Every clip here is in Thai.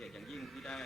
ียรติอย่างยิ่งที่ได้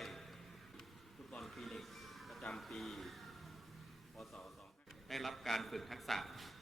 ฟุตบอลฟีนิกซ์ประจำปี พศ 2 ได้รับการฝึกทักษะ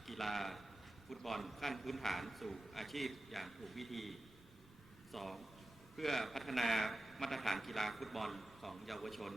กีฬาฟุตบอลขั้นพื้นฐานสู่อาชีพอย่างถูกวิธี 2. เพื่อพัฒนามาตรฐานกีฬาฟุตบอลของเยาวชน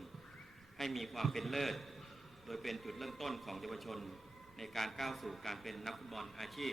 ให้มีความเป็นเลิศ โดยเป็นจุดเริ่มต้นของเยาวชนในการก้าวสู่การเป็นนักฟุตบอลอาชีพ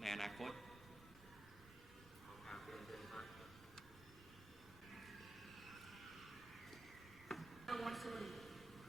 ในอนาคต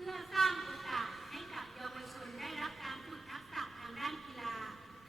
พื่อสร้างโอกาสให้กับเยาวชนได้รับการฝึกทักษะทางด้านกีฬา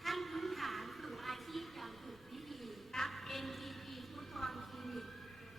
ขั้นพื้นฐานสู่อาชีพอย่างถูกวิธีรับ NTP ฟุตบอลคลินิก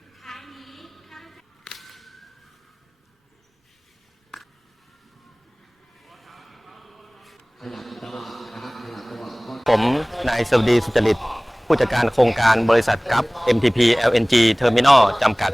สุดท้ายนี้ข้าราชการผมนายสวดีสุจริต ผู้จัดการโครงการบริษัทกัฟ MTP LNG Terminal จำกัด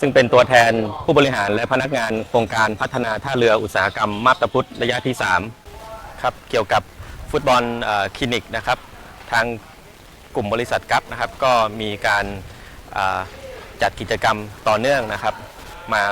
ซึ่งเป็นตัวแทนผู้บริหารและพนักงานโครงการพัฒนาท่าเรืออุตสาหกรรมมาบตาพุธระยะที่ 3 ครับ เกี่ยวกับฟุตบอลคลินิกนะครับ ทางกลุ่มบริษัทกัฟนะครับ ก็มีการจัดกิจกรรมต่อเนื่องนะครับ มา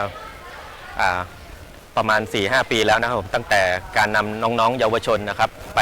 ประมาณ 4-5 ปีแล้วนะครับตั้งแต่การนำน้องๆ เยาวชนนะครับ ไป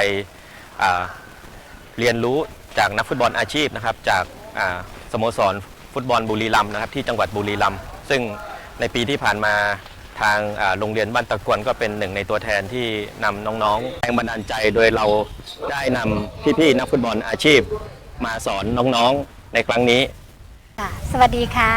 เรียนรู้จากนักฟุตบอลอาชีพนะครับ จากสโมสรฟุตบอลบุรีรัมย์นะครับ ที่จังหวัดบุรีรัมย์ ซึ่งในปีที่ผ่านมาทางโรงเรียนบ้านตะกวนก็เป็นหนึ่งในตัวแทนที่นำน้องๆแรงบันดาลใจโดยเราได้นำพี่ๆนักฟุตบอลอาชีพ มาสอนน้องๆในครั้งนี้ค่ะสวัสดีค่ะ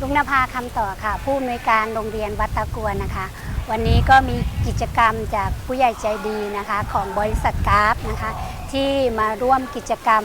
ลุงนภาคำต่อค่ะ ผู้อำนวยการโรงเรียนวัดตะกวนนะคะ วันนี้ก็มีกิจกรรมจากผู้ใหญ่ใจดีนะคะ ของบริษัทกราฟนะคะ ที่มาร่วมกิจกรรม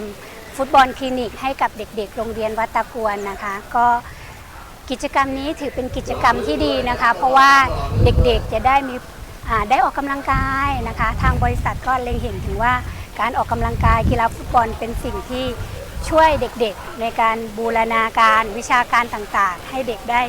ฟุตบอลคลินิกให้กับเด็กๆ โรงเรียนวัดตะกวนนะคะ ก็ กิจกรรมนี้ถือเป็นกิจกรรมที่ดีนะคะ เพราะว่าเด็กๆจะได้มีได้ออกกำลังกายนะคะ ทางบริษัทก็เล็งเห็นถึงว่าการออกกำลังกายกีฬาฟุตบอลเป็นสิ่งที่ช่วยเด็กๆ ในการบูรณาการวิชาการต่างๆ ให้เด็กได้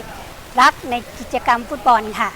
รักในกิจกรรมฟุตบอลค่ะ